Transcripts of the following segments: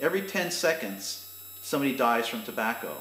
every 10 seconds, somebody dies from tobacco,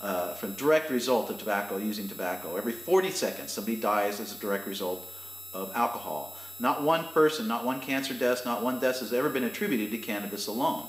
uh, from direct result of tobacco, using tobacco. Every 40 seconds, somebody dies as a direct result of alcohol. Not one person, not one cancer death, not one death has ever been attributed to cannabis alone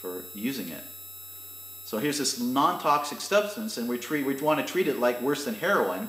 for using it. So here's this non-toxic substance, and we treat we want to treat it like worse than heroin.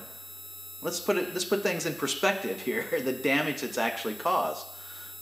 Let's put it let's put things in perspective here. the damage that's actually caused.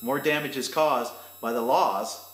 More damage is caused by the laws,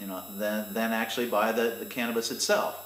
you know, than than actually by the, the cannabis itself.